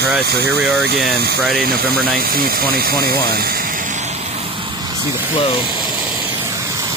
All right, so here we are again, Friday, November 19th, 2021. See the flow.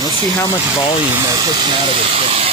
Let's see how much volume they're pushing out of this thing.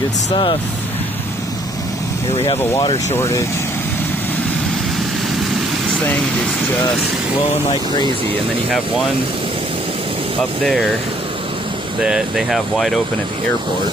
Good stuff. Here we have a water shortage. This thing is just flowing like crazy. And then you have one up there that they have wide open at the airport.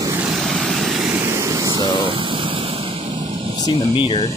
So, you've seen the meter.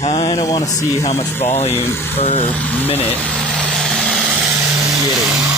Kind of want to see how much volume per minute getting.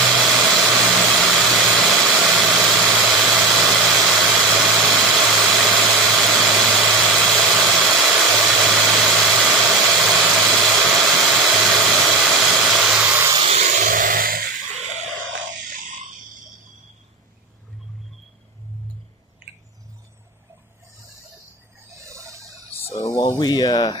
So while we, uh, a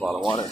lot of water.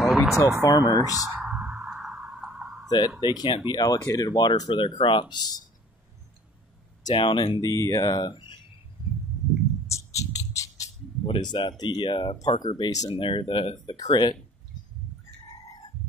While we tell farmers that they can't be allocated water for their crops down in the, uh, what is that? The uh, Parker Basin there, the, the CRIT,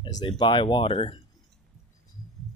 as they buy water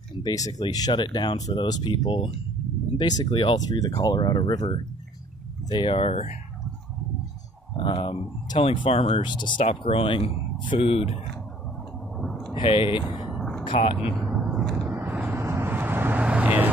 and basically shut it down for those people basically all through the Colorado River, they are um, telling farmers to stop growing food, hay, cotton, and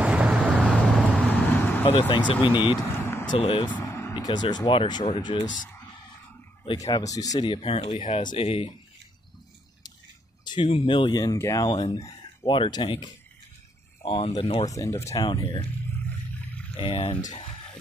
other things that we need to live because there's water shortages. Lake Havasu City apparently has a 2 million gallon water tank on the north end of town here and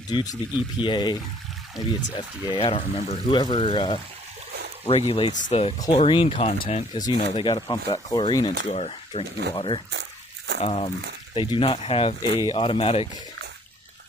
due to the EPA, maybe it's FDA, I don't remember, whoever uh, regulates the chlorine content, because you know they got to pump that chlorine into our drinking water. Um, they do not have a automatic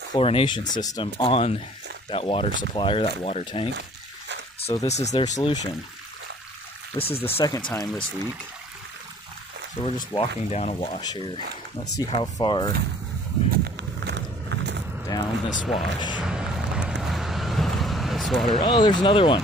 chlorination system on that water supply or that water tank. So this is their solution. This is the second time this week. So we're just walking down a wash here. Let's see how far down this wash. This water. Oh, there's another one.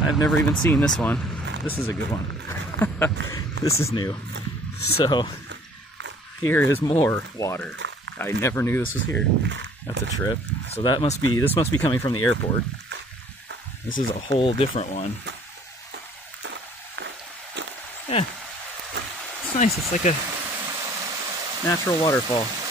I've never even seen this one. This is a good one. this is new. So here is more water. I never knew this was here. That's a trip. So that must be this must be coming from the airport. This is a whole different one. Yeah. It's nice. It's like a natural waterfall.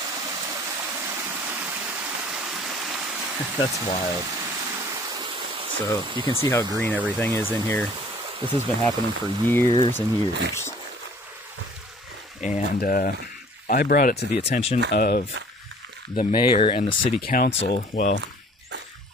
That's wild. So you can see how green everything is in here. This has been happening for years and years. And uh, I brought it to the attention of the mayor and the city council. Well,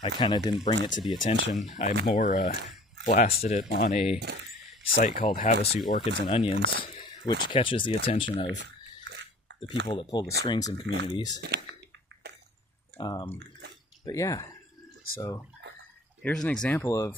I kind of didn't bring it to the attention. I more uh, blasted it on a site called Havasu Orchids and Onions, which catches the attention of the people that pull the strings in communities. Um, but yeah, so here's an example of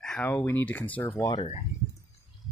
how we need to conserve water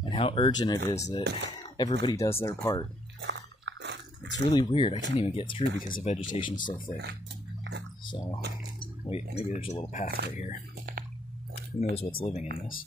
and how urgent it is that everybody does their part. It's really weird. I can't even get through because the vegetation is so thick. So, wait, maybe there's a little path right here. Who knows what's living in this?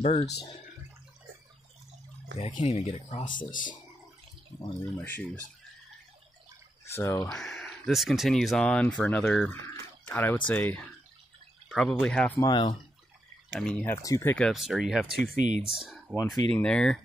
Birds. Yeah, I can't even get across this. I want to ruin my shoes. So this continues on for another, God, I would say probably half mile. I mean, you have two pickups or you have two feeds, one feeding there,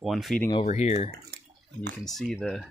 one feeding over here, and you can see the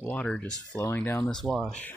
water just flowing down this wash.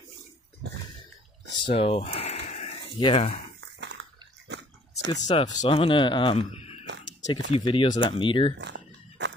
So, yeah, it's good stuff. So I'm gonna um, take a few videos of that meter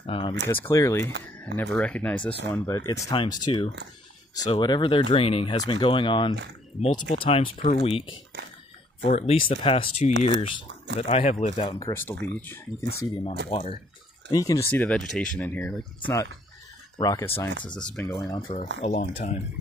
uh, because clearly I never recognized this one, but it's times two. So whatever they're draining has been going on multiple times per week for at least the past two years that I have lived out in Crystal Beach. You can see the amount of water. And you can just see the vegetation in here. Like it's not rocket science as this has been going on for a, a long time.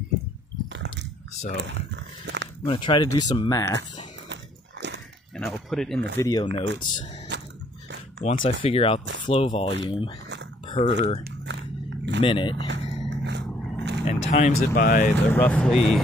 So I'm gonna try to do some math and I will put it in the video notes once I figure out the flow volume per minute and times it by the roughly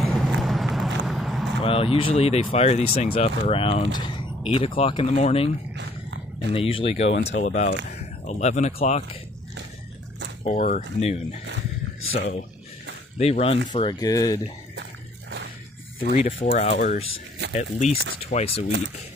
well usually they fire these things up around 8 o'clock in the morning and they usually go until about 11 o'clock or noon. So they run for a good three to four hours at least twice a week.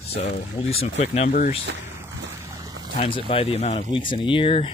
So we'll do some quick numbers times it by the amount of weeks in a year,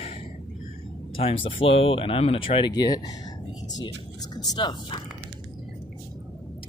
times the flow, and I'm going to try to get, you can see it, it's good stuff.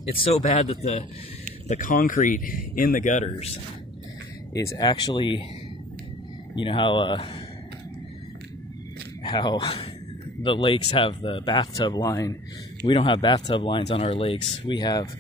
It's so bad that the, the concrete in the gutters is actually, you know how, uh, how the lakes have the bathtub line. We don't have bathtub lines on our lakes. We have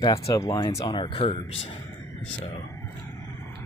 bathtub lines on our curbs. So,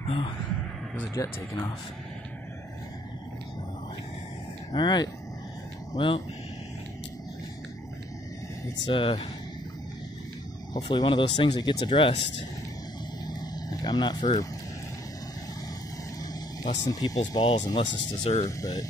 oh, there's a jet taking off. All right. Well, it's uh hopefully one of those things that gets addressed. Like I'm not for busting people's balls unless it's deserved, but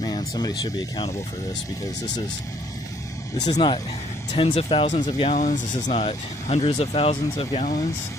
man, somebody should be accountable for this because this is this is not tens of thousands of gallons. This is not hundreds of thousands of gallons.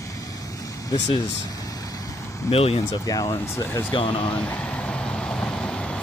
This is millions of gallons that has gone on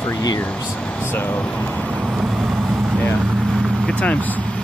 for years. So, yeah, good times.